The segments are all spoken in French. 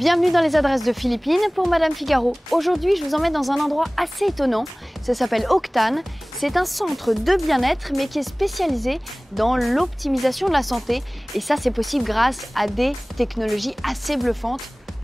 Bienvenue dans les adresses de Philippines pour Madame Figaro. Aujourd'hui, je vous emmène dans un endroit assez étonnant. Ça s'appelle Octane. C'est un centre de bien-être, mais qui est spécialisé dans l'optimisation de la santé. Et ça, c'est possible grâce à des technologies assez bluffantes.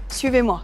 Suivez-moi.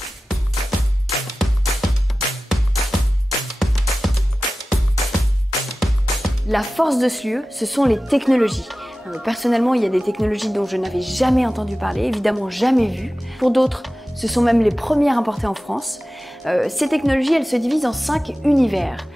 La force de ce lieu, ce sont les technologies. Euh, personnellement, il y a des technologies dont je n'avais jamais entendu parler, évidemment jamais vues. Pour d'autres, ce sont même les premières importées en France. Euh, ces technologies, elles se divisent en cinq univers.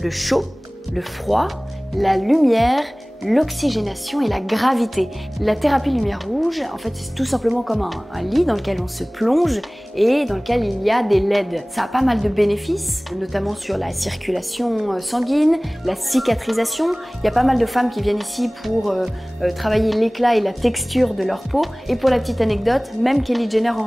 Le chaud, le froid, la lumière, l'oxygénation et la gravité. La thérapie lumière rouge, en fait, c'est tout simplement comme un, lit dans lequel on se plonge et dans lequel il y a des LED. Ça a pas mal de bénéfices, notamment sur la circulation euh, sanguine, la cicatrisation. Il y a pas mal de femmes qui viennent ici pour euh, euh, travailler l'éclat et la texture de leur peau. Et pour la petite anecdote, même Kelly Jenner en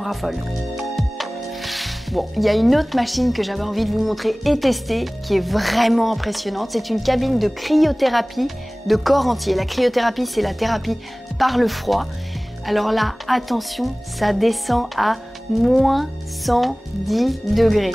raffole. Bon, il y a une autre machine que j'avais envie de vous montrer et tester qui est vraiment impressionnante. C'est une cabine de cryothérapie de corps entier. La cryothérapie, c'est la thérapie par le froid. Alors là, attention, ça descend à moins 110 degrés.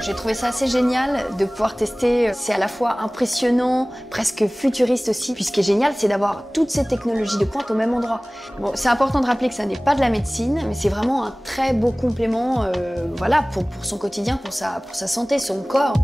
J'ai trouvé ça assez génial de pouvoir tester. C'est à la fois impressionnant, presque futuriste aussi. Puis ce qui est génial, c'est d'avoir toutes ces technologies de pointe au même endroit. Bon, c'est important de rappeler que ça n'est pas de la médecine, mais c'est vraiment un très beau complément euh, voilà, pour, pour, son quotidien, pour sa, pour sa santé, son corps.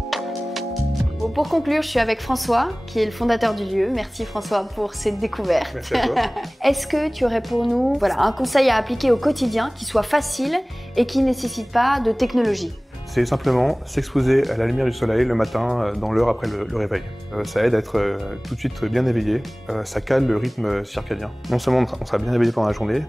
Bon, pour conclure, je suis avec François, qui est le fondateur du lieu. Merci François pour cette découverte. Merci à toi. Est-ce que tu aurais pour nous voilà, un conseil à appliquer au quotidien qui soit facile et qui ne nécessite pas de technologie? C'est simplement s'exposer à la lumière du soleil le matin euh, dans l'heure après le, réveil. Euh, ça aide à être euh, tout de suite bien éveillé, ça cale le rythme circadien. Non seulement on sera bien éveillé pendant la journée,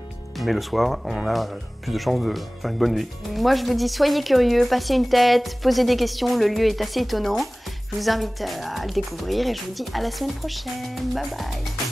mais le soir, on a plus de chances de faire une bonne vie. Moi, je vous dis, soyez curieux, passez une tête, posez des questions, le lieu est assez étonnant. Je vous invite à le découvrir et je vous dis à la semaine prochaine. Bye bye